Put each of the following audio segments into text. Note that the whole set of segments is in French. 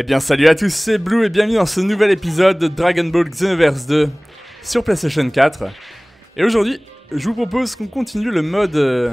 Eh bien salut à tous, c'est Blue et bienvenue dans ce nouvel épisode de Dragon Ball Xenoverse 2 sur PlayStation 4. Et aujourd'hui, je vous propose qu'on continue le mode euh,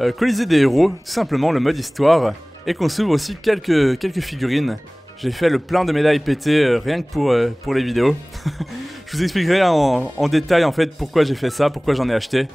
euh, Colisée des héros, tout simplement le mode histoire, et qu'on s'ouvre aussi quelques, quelques figurines. J'ai fait le plein de médailles pétées euh, rien que pour, euh, pour les vidéos. je vous expliquerai en, détail en fait pourquoi j'ai fait ça, pourquoi j'en ai acheté.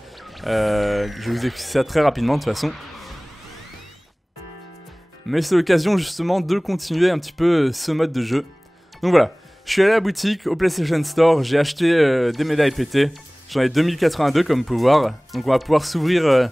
Euh, je vous expliquer ça très rapidement de toute façon. Mais c'est l'occasion justement de continuer un petit peu ce mode de jeu. Donc voilà, je suis allé à la boutique, au PlayStation Store, j'ai acheté des médailles pétées. J'en ai 2082 comme pouvoir. Donc on va pouvoir s'ouvrir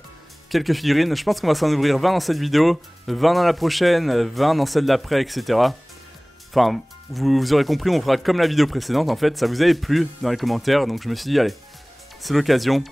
quelques figurines. Je pense qu'on va s'en ouvrir 20 dans cette vidéo, 20 dans la prochaine, euh, 20 dans celle d'après, etc. Enfin, vous, aurez compris, on fera comme la vidéo précédente en fait. Ça vous avait plu dans les commentaires, donc je me suis dit, allez, c'est l'occasion.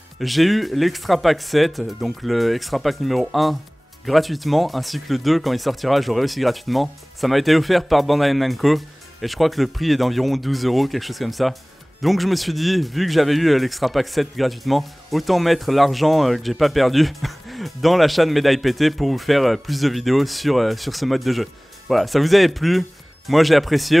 J'ai eu l'extra pack 7, donc le extra pack numéro 1 gratuitement, ainsi que le 2 quand il sortira, j'aurai aussi gratuitement. Ça m'a été offert par Bandai Namco, et je crois que le prix est d'environ 12 euros, quelque chose comme ça. Donc je me suis dit, vu que j'avais eu euh, l'extra pack 7 gratuitement, autant mettre l'argent euh, que j'ai pas perdu dans l'achat de médailles pétées pour vous faire euh, plus de vidéos sur, sur ce mode de jeu. Voilà, ça vous avait plu, moi j'ai apprécié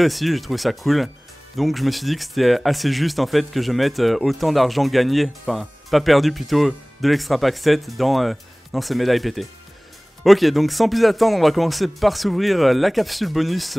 aussi, j'ai trouvé ça cool. Donc je me suis dit que c'était assez juste en fait que je mette euh, autant d'argent gagné, enfin pas perdu plutôt, de l'extra pack 7 dans, euh, dans ces médailles pétées. Ok, donc sans plus attendre, on va commencer par s'ouvrir euh, la capsule bonus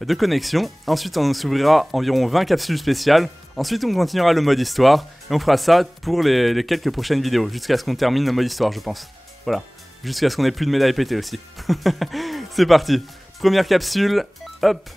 de connexion. Ensuite, on s'ouvrira environ 20 capsules spéciales. Ensuite, on continuera le mode histoire. Et on fera ça pour les, les quelques prochaines vidéos, jusqu'à ce qu'on termine le mode histoire, je pense. Voilà. Jusqu'à ce qu'on ait plus de médailles pétées aussi. C'est parti. Première capsule. Hop.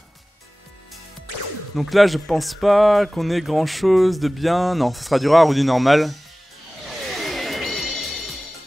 Donc là, je pense pas qu'on ait grand chose de bien. Non, ce sera du rare ou du normal.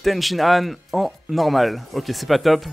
Tenshinhan en normal. Ok, c'est pas top.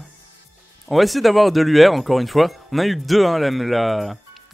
On va essayer d'avoir de l'UR encore une fois. On a eu que deux hein,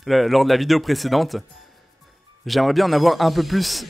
lors de la vidéo précédente. J'aimerais bien en avoir un peu plus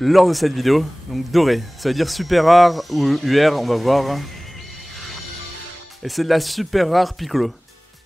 lors de cette vidéo. Donc doré. Ça veut dire super rare ou UR, on va voir. Et c'est de la super rare Piccolo.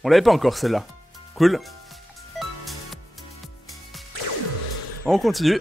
On l'avait pas encore celle-là. Cool. On continue.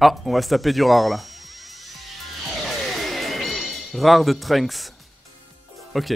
Ah, on va se taper du rare là. Rare de Trunks. Ok.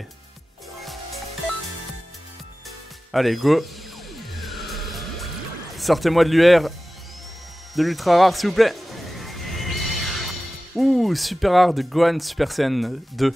Allez, go. Sortez-moi de l'UR. De l'ultra rare, s'il vous plaît. Ouh, super rare de Gohan Super Saiyan 2.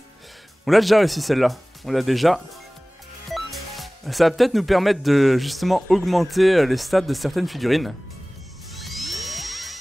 On l'a déjà réussi celle-là. On l'a déjà. Ça va peut-être nous permettre de justement augmenter euh, les stats de certaines figurines.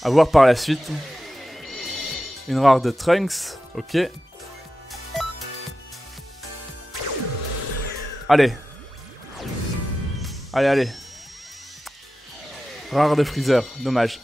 À voir par la suite. Une rare de Trunks. Ok. Allez. Allez, allez. Rare de Freezer, dommage.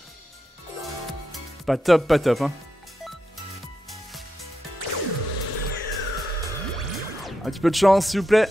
Pas top, pas top, hein. Un petit peu de chance, s'il vous plaît.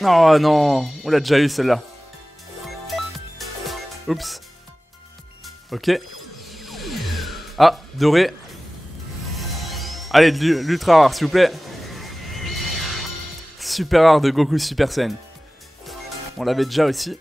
Oh non, on l'a déjà eu celle-là. Oups. Ok. Ah, doré. Allez, l'ultra rare, s'il vous plaît. Super rare de Goku Super Saiyan. On l'avait déjà aussi.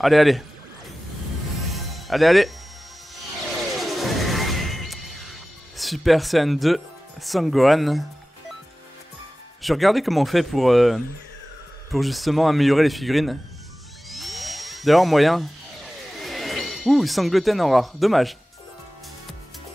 Allez, allez. Allez, allez. Super Saiyan 2, Sangohan. Je regarder comment on fait pour, euh, pour justement améliorer les figurines. D'ailleurs, moyen. Ouh, Sangoten en rare. Dommage.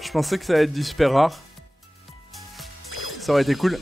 Je pensais que ça allait être du super rare. Ça aurait été cool.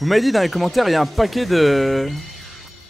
Vous m'avez dit dans les commentaires, il y a un paquet de,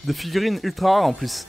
de figurines ultra rares en plus.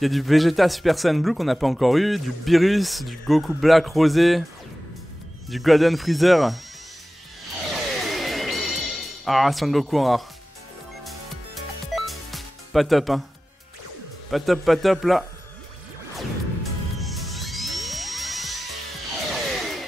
Il y a du Vegeta Super Saiyan Blue qu'on n'a pas encore eu, du Beerus, du Goku Black Rosé, du Golden Freezer. Ah, Son Goku en rare. Pas top, hein. Pas top, pas top là.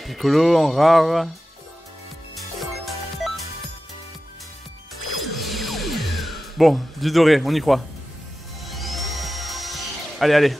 Piccolo en rare. Bon, du doré, on y croit. Allez, allez.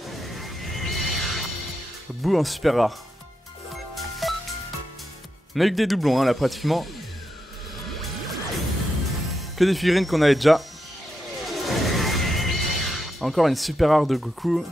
Bout en super rare. On a eu que des doublons, hein, là, pratiquement. Que des figurines qu'on avait déjà. Encore une super rare de Goku.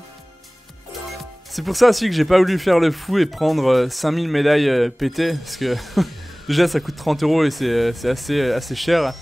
C'est pour ça aussi que j'ai pas voulu faire le fou et prendre 5000 médailles pétées, parce que déjà ça coûte 30 euros et c'est assez, assez cher.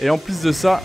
Et en plus de ça,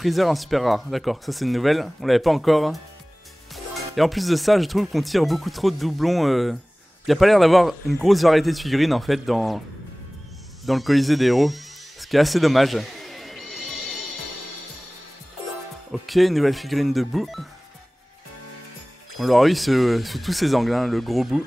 Freezer en super rare. D'accord, ça c'est une nouvelle. On l'avait pas encore. Et en plus de ça, je trouve qu'on tire beaucoup trop de doublons. Euh. Il n'y a pas l'air d'avoir une grosse variété de figurines en fait dans, dans le Colisée des héros. Ce qui est assez dommage. Ok, nouvelle figurine de bout. On l'aura eu sous, tous ses angles, hein, le gros bout.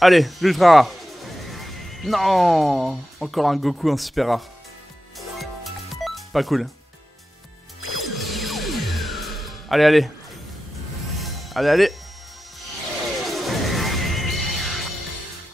Allez, l'ultra rare. Non Encore un Goku en super rare. Pas cool. Allez, allez. Allez, allez.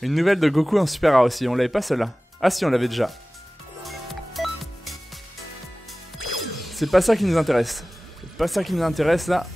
Une nouvelle de Goku en super rare aussi. On l'avait pas celle-là. Ah si, on l'avait déjà. C'est pas ça qui nous intéresse. C'est pas ça qui nous intéresse là.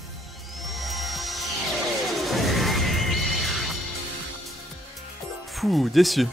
Fou, déçu.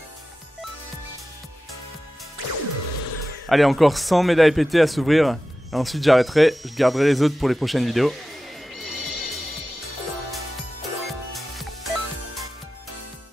Allez, encore 100 médailles pétées à s'ouvrir. Ensuite, j'arrêterai. Je garderai les autres pour les prochaines vidéos.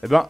Eh ben...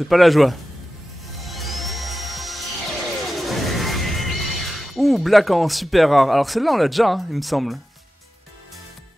C'est pas la joie. Ouh, Black en super rare. Alors celle-là, on l'a déjà, hein, il me semble.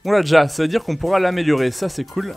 On l'a déjà, ça veut dire qu'on pourra l'améliorer. Ça, c'est cool.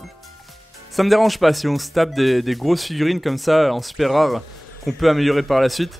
Ça me dérange pas si on se tape des, grosses figurines comme ça en super rare qu'on peut améliorer par la suite.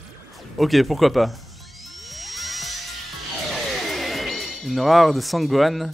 Ok, pourquoi pas. Une rare de Sangohan.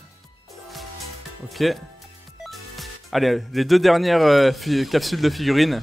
Ok. Allez, les deux dernières euh, capsules de figurines.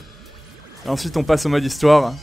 Ensuite, on passe au mode histoire.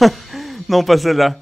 non, pas celle-là.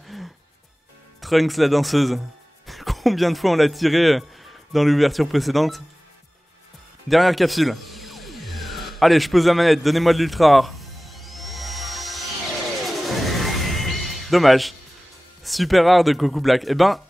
Trunks la danseuse. Combien de fois on l'a tiré euh, dans l'ouverture précédente Dernière capsule. Allez, je pose la manette, donnez-moi de l'ultra rare. Dommage. Super rare de Coco Black. Eh ben,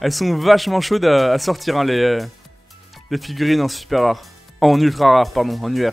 elles sont vachement chaudes à, sortir, hein, les, euh, les figurines en super rare. En ultra rare, pardon, en UR.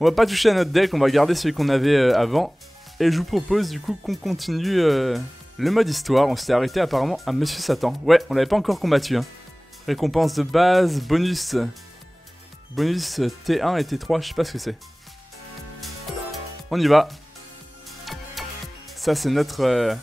On va pas toucher à notre deck, on va garder celui qu'on avait euh, avant. Et je vous propose du coup qu'on continue euh, le mode histoire. On s'était arrêté apparemment à Monsieur Satan. Ouais, on l'avait pas encore combattu. Hein. Récompense de base, bonus Bonus T1 et T3, je sais pas ce que c'est. On y va. Ça, c'est notre, euh,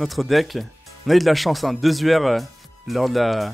notre deck. On a eu de la chance, hein, deux UR euh, lors de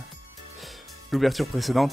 l'ouverture précédente.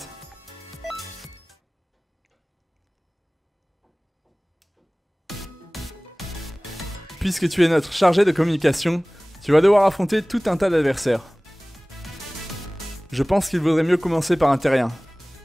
Puisque tu es notre chargé de communication, tu vas devoir affronter tout un tas d'adversaires. Je pense qu'il vaudrait mieux commencer par un terrien.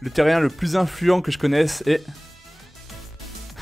Le terrien le plus influent que je connaisse est...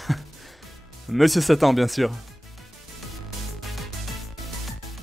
Monsieur Satan, bien sûr.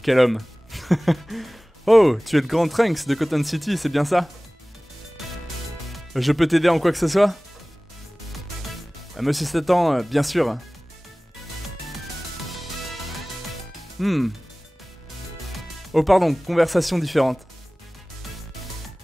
Quel homme. oh, tu es le grand Trunks de Cotton City, c'est bien ça? Je peux t'aider en quoi que ce soit? Ah, Monsieur Satan, euh, bien sûr. Hmm. Oh pardon, conversation différente.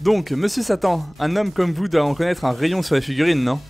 Donc, Monsieur Satan, un homme comme vous doit en connaître un rayon sur les figurines, non?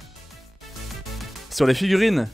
Sur les figurines?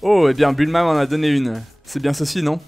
Oh, eh bien, Bulma m'en a donné une. C'est bien ceci, non?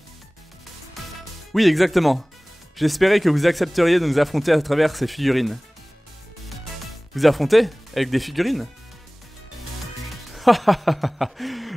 Oui, exactement. J'espérais que vous accepteriez de nous affronter à travers ces figurines. Vous affronter Avec des figurines?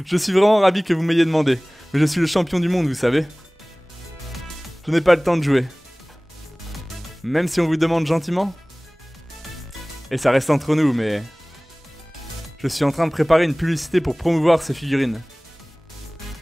Je suis vraiment ravi que vous m'ayez demandé. Mais je suis le champion du monde, vous savez. Je n'ai pas le temps de jouer. Même si on vous demande gentiment et ça reste entre nous, mais... Je suis en train de préparer une publicité pour promouvoir ces figurines.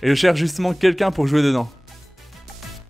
Et je cherche justement quelqu'un pour jouer dedans.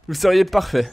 Vous seriez parfait.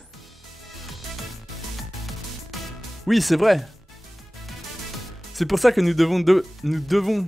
Oui, c'est vrai. C'est pour ça que nous devons de... Nous devons...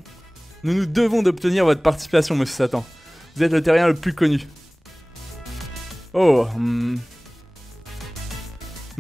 Nous nous devons d'obtenir votre participation, monsieur Satan. Vous êtes le terrien le plus connu. Oh, hmm.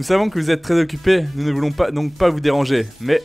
Nous savons que vous êtes très occupé, nous ne voulons pas donc pas vous déranger, mais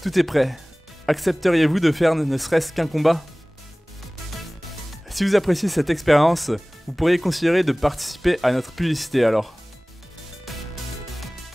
tout est prêt. Accepteriez-vous de faire ne serait-ce qu'un combat? Si vous appréciez cette expérience, vous pourriez considérer de participer à notre publicité alors.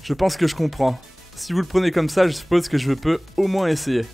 Je pense que je comprends. Si vous le prenez comme ça, je suppose que je peux au moins essayer.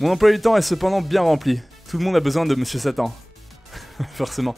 Mon emploi du temps est cependant bien rempli. Tout le monde a besoin de Monsieur Satan. Forcément.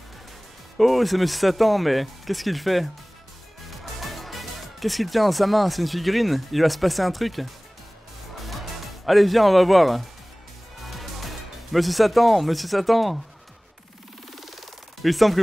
Oh, c'est Monsieur Satan, mais qu'est-ce qu'il fait? Qu'est-ce qu'il tient dans sa main? C'est une figurine? Il va se passer un truc? Allez, viens, on va voir. Monsieur Satan, Monsieur Satan Il semble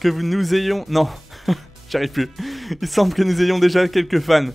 que, nous ayons... Non, j'arrive plus. Il semble que nous ayons déjà quelques fans.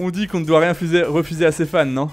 On dit qu'on ne doit rien refuser à ses fans, non?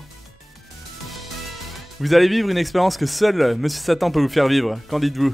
Vous allez vivre une expérience que seul Monsieur Satan peut vous faire vivre. Qu'en dites-vous?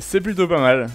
C'est plutôt pas mal.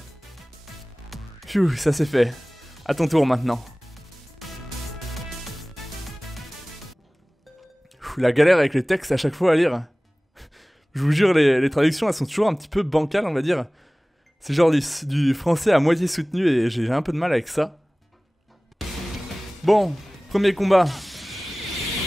Phew, ça c'est fait. À ton tour maintenant. la galère avec les textes à chaque fois à lire. Je vous jure, les, traductions, elles sont toujours un petit peu bancales, on va dire. C'est genre du, français à moitié soutenu et j'ai un peu de mal avec ça. Bon, premier combat.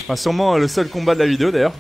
Enfin, sûrement le seul combat de la vidéo d'ailleurs.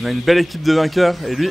On a une belle équipe de vainqueurs et lui...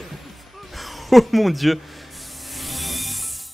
oh mon dieu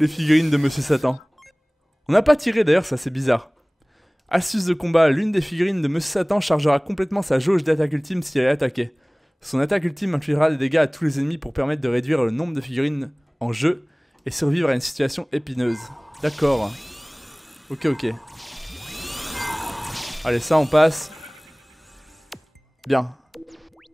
Les figurines de Monsieur Satan. On n'a pas tiré d'ailleurs, ça c'est bizarre. Astuce de combat, l'une des figurines de Monsieur Satan chargera complètement sa jauge d'attaque ultime si elle est attaquée. Son attaque ultime infligera des dégâts à tous les ennemis pour permettre de réduire le nombre de figurines en jeu et survivre à une situation épineuse. D'accord. Ok, ok. Allez, ça on passe. Bien.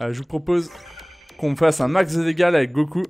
Euh, je vous propose qu'on fasse un max de dégâts avec Goku.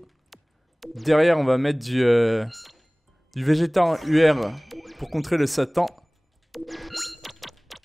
Derrière, on va mettre du, euh, du Vegeta en UR pour contrer le Satan.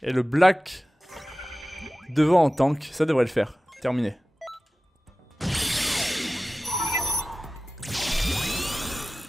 Et le Black devant en tank. Ça devrait le faire. Terminé.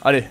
Allez.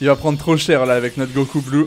Il va prendre trop cher là avec notre Goku Blue.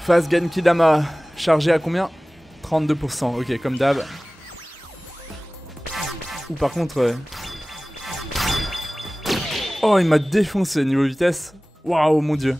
Phase Genkidama. Chargé à combien? 32%. Ok, comme d'hab. Ou par contre... Euh, Oh, il m'a défoncé niveau vitesse. Waouh, mon dieu.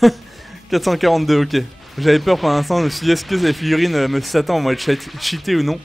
« 442, ok. J'avais peur pendant un instant, je me suis dit est-ce que les figurines euh, me s'attendent vont être cheatées ou non?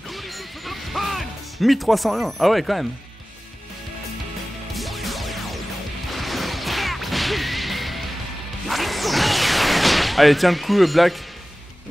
1301 Ah ouais, quand même. Allez, tiens le coup, euh, Black.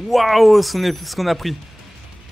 Waouh, ce qu'on a pris.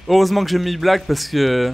Heureusement que j'ai mis Black parce que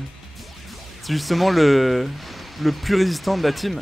c'est justement le, le plus résistant de la team.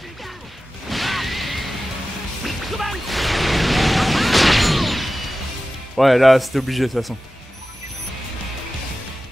Ouais, là, c'était obligé de toute façon.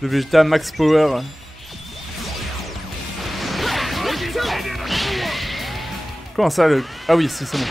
Le Vegeta Max Power. Comment ça, le... Ah oui, c'est bon.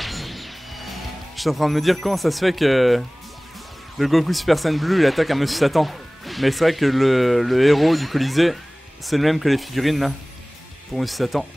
Je suis en train de me dire comment ça se fait que le Goku Super Saiyan Blue il attaque un Monsieur Satan. Mais c'est vrai que le, héros du Colisée, c'est le même que les figurines là, pour Monsieur Satan.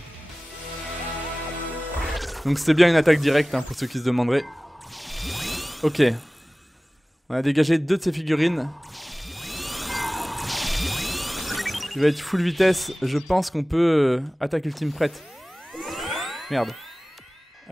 Donc c'était bien une attaque directe hein, pour ceux qui se demanderaient. Ok. On a dégagé deux de ces figurines. Il va être full vitesse. Je pense qu'on peut euh, attaquer le team prête. Merde.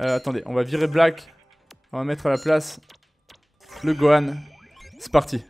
Euh, attendez, on va virer Black. On va mettre à la place le Gohan. C'est parti.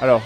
Alors.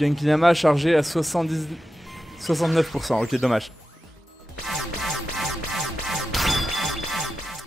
Genkinama chargé à 70... 69%. Ok, dommage.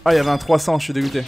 Ah, il y avait un 300, je suis dégoûté.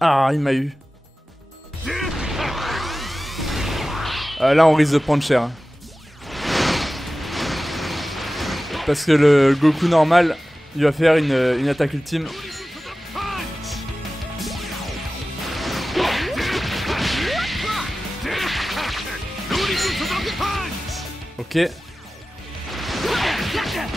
Ah, il m'a eu. Euh, là, on risque de prendre cher. Parce que le Goku normal, il va faire une, une attaque ultime. Ok.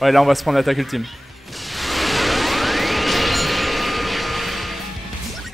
Ouais, là, on va se prendre l'attaque ultime.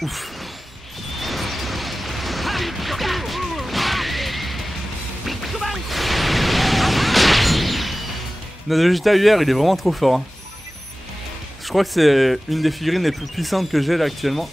Ouf. Notre Vegeta UR, il est vraiment trop fort. Hein. Je crois que c'est une des figurines les plus puissantes que j'ai là actuellement.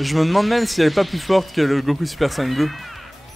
Je me demande même si elle est pas plus forte que le Goku Super Saiyan Blue.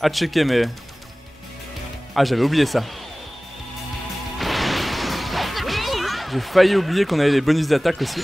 À checker, mais... Ah, j'avais oublié ça. J'ai failli oublier qu'on avait des bonus d'attaque aussi.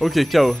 Ok, KO.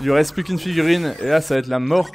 Il lui reste plus qu'une figurine et là ça va être la mort.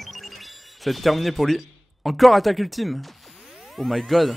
Ça va être terminé pour lui. Encore attaque ultime Oh my god.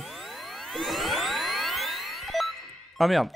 Ah merde.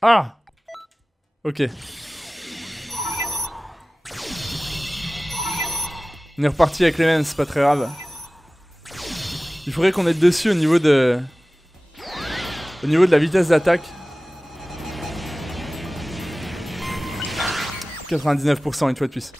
Ah Ok. On est reparti avec les mêmes, c'est pas très grave. Il faudrait qu'on ait dessus au niveau de... Au niveau de la vitesse d'attaque. 99% une fois de plus.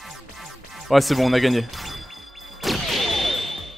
Ouais, c'est bon, on a gagné.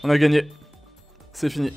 On a gagné. C'est fini.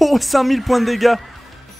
Oh, 5000 points de dégâts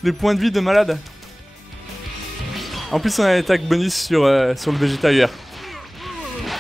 Les points de vie de malade. En plus, on a l'attaque bonus sur, euh, sur le.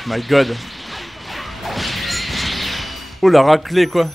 My god. Oh la raclée quoi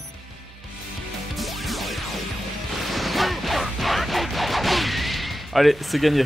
Allez, c'est gagné.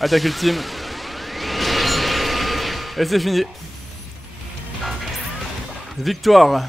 Attaque ultime. Et c'est fini. Victoire.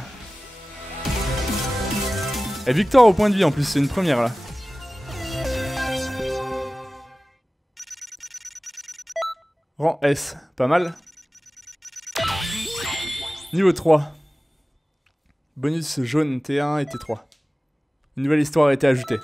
Et victoire au point de vie en plus, c'est une première là. Rang S, pas mal. Niveau 3. Bonus jaune T1 et T3. Une nouvelle histoire a été ajoutée.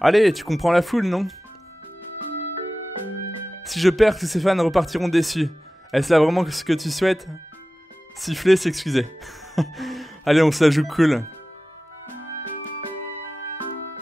Allez, tu comprends la foule, non? Si je perds, tous ces fans repartiront déçus. Est-ce là vraiment ce que tu souhaites? Siffler, s'excuser. Allez, on se la joue cool.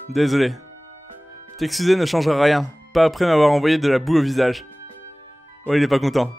Désolé. T'excuser ne changera rien. Pas après m'avoir envoyé de la boue au visage. Oh, il est pas content.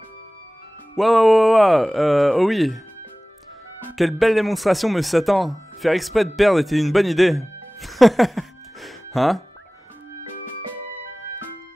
Waouh, waouh, waouh, euh, oh oui. Quelle belle démonstration, monsieur Satan. Faire exprès de perdre était une bonne idée. hein?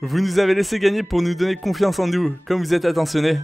Vous nous avez laissé gagner pour nous donner confiance en nous, comme vous êtes attentionné.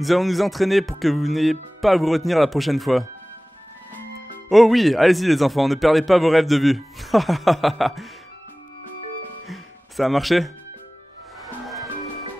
Nous allons nous entraîner pour que vous n'ayez pas à vous retenir la prochaine fois. Oh oui, allez-y les enfants, ne perdez pas vos rêves de vue. Ça a marché?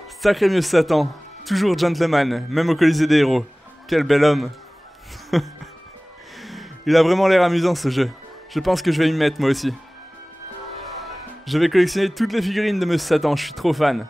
Sacré mieux Satan. Toujours gentleman, même au Colisée des héros. Quel bel homme. Il a vraiment l'air amusant ce jeu. Je pense que je vais y mettre moi aussi. Je vais collectionner toutes les figurines de Monsieur Satan, je suis trop fan.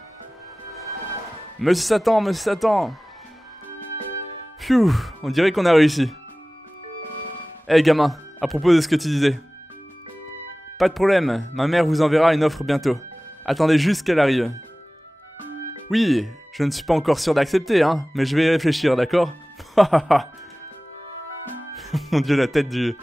Monsieur Satan, Monsieur Satan On dirait qu'on a réussi. Eh gamin, à propos de ce que tu disais. Pas de problème, ma mère vous enverra une offre bientôt. Attendez juste qu'elle arrive. Oui, je ne suis pas encore sûr d'accepter, hein, mais je vais y réfléchir, d'accord? Mon dieu, la tête du,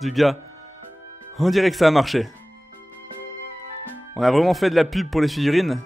du gars. On dirait que ça a marché. On a vraiment fait de la pub pour les figurines.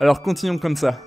Alors continuons comme ça.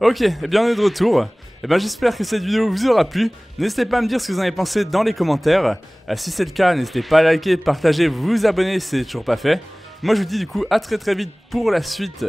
Ok, et eh bien on est de retour. Et eh ben j'espère que cette vidéo vous aura plu. N'hésitez pas à me dire ce que vous en avez pensé dans les commentaires. Euh, si c'est le cas, n'hésitez pas à liker, partager, vous abonner si c'est toujours pas fait. Moi je vous dis du coup à très très vite pour la suite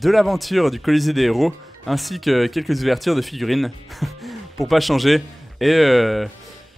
de l'aventure du Colisée des héros, ainsi que quelques ouvertures de figurines, pour pas changer. Et, euh,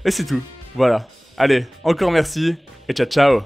et c'est tout. Voilà. Allez, encore merci et ciao ciao